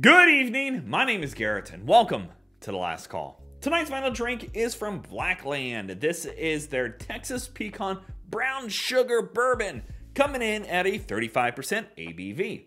Good evening. My name is Garrett, and welcome to the last call. Tonight's final drink is from Blackland. This is their Texas Pecan Brown Sugar Bourbon, coming in at a 35% ABV.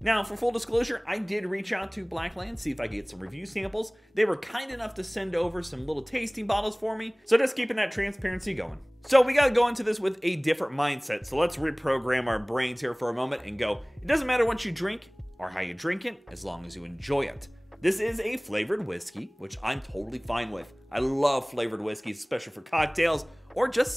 Now, for full disclosure, I did reach out to Blackland, to see if I could get some review samples. They were kind enough to send over some little tasting bottles for me, so just keeping that transparency going. So we gotta go into this with a different mindset, so let's reprogram our brains here for a moment and go, it doesn't matter what you drink, or how you drink it, as long as you enjoy it. This is a flavored whiskey, which I'm totally fine with. I love flavored whiskeys, especially for cocktails or just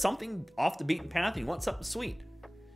something off the beaten path and you want something sweet.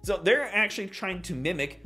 So they're actually trying to mimic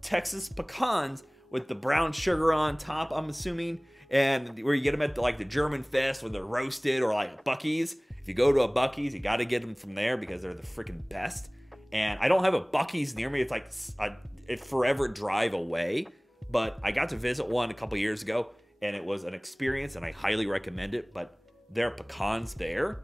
Texas pecans with the brown sugar on top, I'm assuming, and where you get them at the, like the German Fest where they're roasted or like Buc-ee's. If you go to a Buc-ee's, you got to get them from there because they're the freaking best. And I don't have a Buc-ee's near me. It's like a, a forever drive away but I got to visit one a couple years ago and it was an experience and I highly recommend it. But their pecans there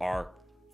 are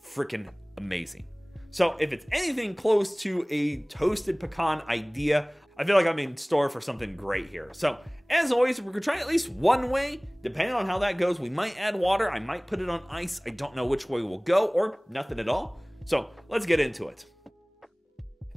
freaking amazing. So if it's anything close to a toasted pecan idea, I feel like I'm in store for something great here. So as always, we're gonna try at least one way. Depending on how that goes, we might add water. I might put it on ice. I don't know which way we'll go or nothing at all. So let's get into it.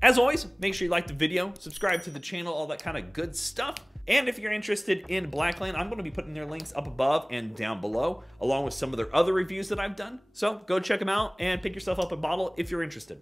As always, make sure you like the video, subscribe to the channel, all that kind of good stuff. And if you're interested in Blackland, I'm going to be putting their links up above and down below, along with some of their other reviews that I've done. So go check them out and pick yourself up a bottle if you're interested.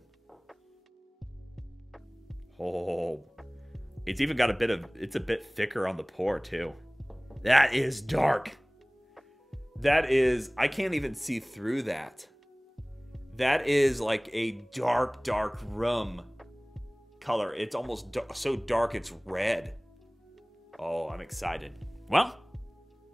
Oh, it's even got a bit of, it's a bit thicker on the pour too. That is dark. That is, I can't even see through that. That is like a dark, dark rum color. It's almost so dark it's red. Oh, I'm excited. Well,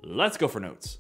let's go for notes.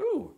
Ooh,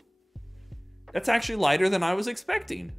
that's actually lighter than I was expecting.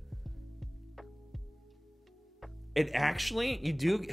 It actually, you do,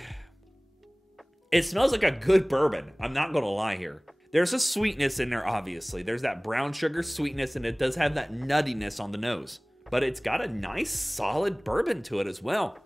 it smells like a good bourbon. I'm not going to lie here. There's a sweetness in there, obviously. There's that brown sugar sweetness, and it does have that nuttiness on the nose. But it's got a nice, solid bourbon to it as well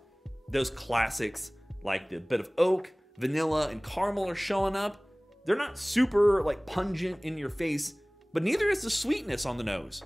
those classics like the bit of oak, vanilla, and caramel are showing up. They're not super like pungent in your face, but neither is the sweetness on the nose.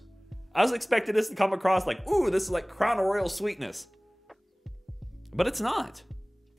I was expecting this to come across like, ooh, this is like Crown Royal sweetness. But it's not.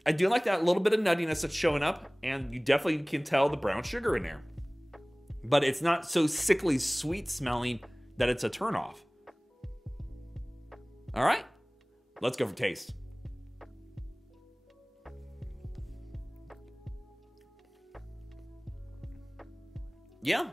I do like that little bit of nuttiness that's showing up, and you definitely can tell the brown sugar in there. But it's not so sickly sweet smelling that it's a turnoff. All right, let's go for taste. Yeah.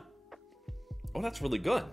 Oh, that's really good.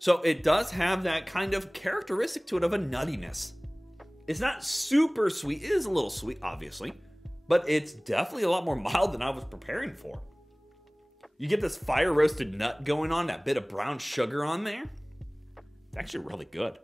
So it does have that kind of characteristic to it of a nuttiness. It's not super sweet. It is a little sweet, obviously, but it's definitely a lot more mild than I was preparing for. You get this fire roasted nut going on, that bit of brown sugar on there. It's actually really good.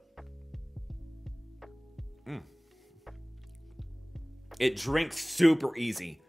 Mm. It drinks super easy.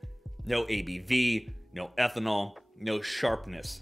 No ABV, no ethanol, no sharpness.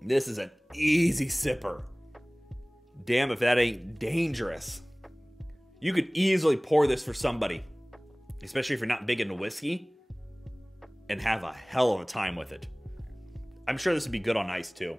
This is an easy sipper. Damn if that ain't dangerous. You could easily pour this for somebody, especially if you're not big into whiskey, and have a hell of a time with it. I'm sure this would be good on ice too.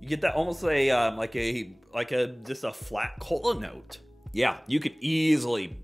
You get that almost a um, like a like a just a flat cola note. Yeah, you could easily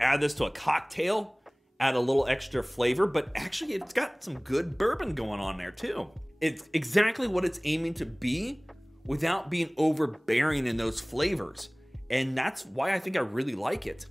add this to a cocktail add a little extra flavor, but actually it's got some good bourbon going on there too. It's exactly what it's aiming to be without being overbearing in those flavors. And that's why I think I really like it.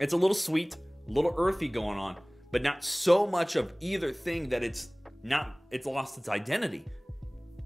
It's a little sweet, a little earthy going on, but not so much of either thing that it's not it's lost its identity.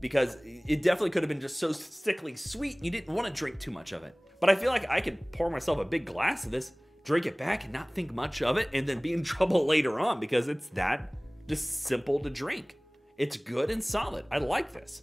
Because it definitely could have been just so sickly sweet, you didn't want to drink too much of it. But I feel like I could pour myself a big glass of this drink it back and not think much of it and then be in trouble later on because it's that just simple to drink. It's good and solid. I like this.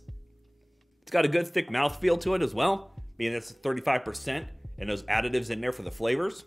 It's got a good thick mouthfeel to it as well, being it's 35% and those additives in there for the flavors.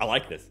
I like this.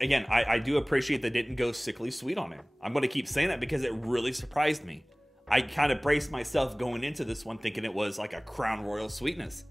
Again, I, I do appreciate that didn't go sickly sweet on it. I'm going to keep saying that because it really surprised me. I kind of braced myself going into this one thinking it was like a Crown Royal sweetness.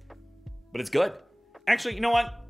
But it's good. Actually, you know what?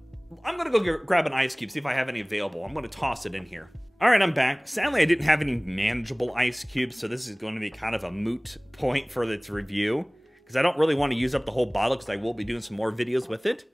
I'm gonna go grab an ice cube, see if I have any available. I'm gonna toss it in here. All right, I'm back. Sadly, I didn't have any manageable ice cubes, so this is going to be kind of a moot point for its review because I don't really want to use up the whole bottle because I will be doing some more videos with it.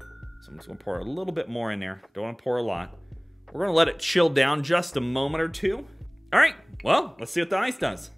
So I'm just gonna pour a little bit more in there. Don't want to pour a lot. We're gonna let it chill down just a moment or two. All right, well, let's see what the ice does.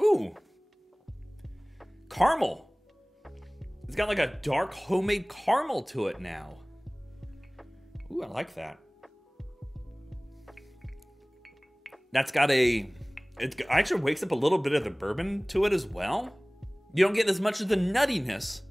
Ooh, caramel. It's got like a dark homemade caramel to it now. Ooh, I like that. That's got a. It actually wakes up a little bit of the bourbon to it as well. You don't get as much of the nuttiness,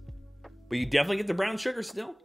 but you definitely get the brown sugar still.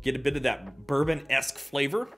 Get a bit of that bourbon esque flavor.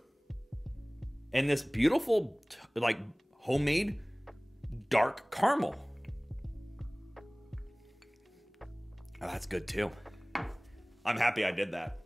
And this beautiful, like, homemade dark caramel. Oh, that's good too. I'm happy I did that.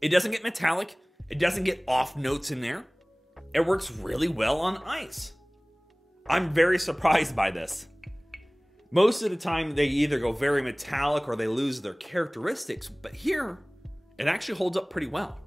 It doesn't get metallic, it doesn't get off notes in there. It works really well on ice. I'm very surprised by this. Most of the time, they either go very metallic or they lose their characteristics, but here, it actually holds up pretty well.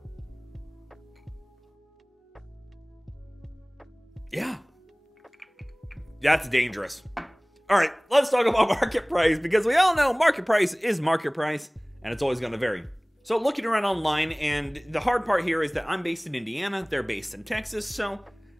Yeah. That's dangerous. All right, let's talk about market price because we all know market price is market price and it's always going to vary. So, looking around online, and the hard part here is that I'm based in Indiana, they're based in Texas, so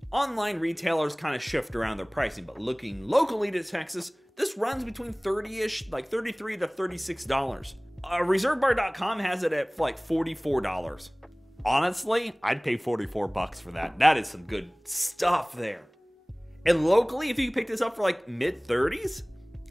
online retailers kind of shift around their pricing. But looking locally to Texas, this runs between 30 ish, like 33 to $36. Uh, ReserveBar.com has it at like $44. Honestly, I'd pay 44 bucks for that. That is some good stuff there. And locally, if you pick this up for like mid 30s,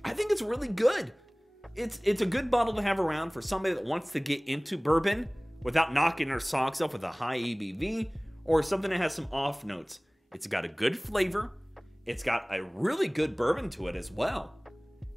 I think it's really good. It's it's a good bottle to have around for somebody that wants to get into bourbon without knocking their socks off with a high ABV or something that has some off notes. It's got a good flavor. It's got a really good bourbon to it as well.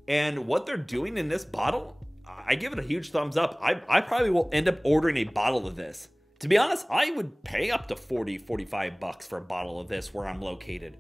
And what they're doing in this bottle, I give it a huge thumbs up. I, I probably will end up ordering a bottle of this. To be honest, I would pay up to 40, 45 bucks for a bottle of this where I'm located.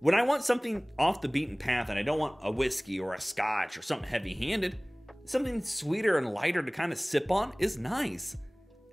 When I want something off the beaten path and I don't want a whiskey or a scotch or something heavy handed, something sweeter and lighter to kind of sip on is nice.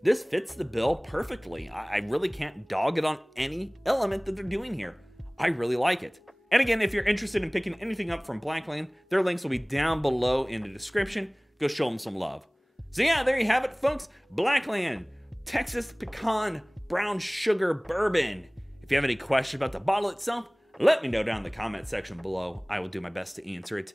This fits the bill perfectly. I really can't dog it on any element that they're doing here. I really like it. And again, if you're interested in picking anything up from Blackland, their links will be down below in the description. Go show them some love. So yeah, there you have it, folks. Blackland, Texas Pecan Brown Sugar Bourbon. If you have any questions about the bottle itself, let me know down in the comment section below. I will do my best to answer it.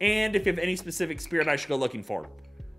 And if you have any specific spirit I should go looking for,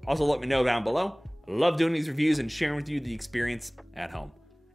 also let me know down below. I love doing these reviews and sharing with you the experience at home.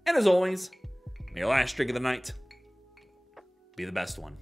And as always, may your last drink of the night be the best one.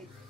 You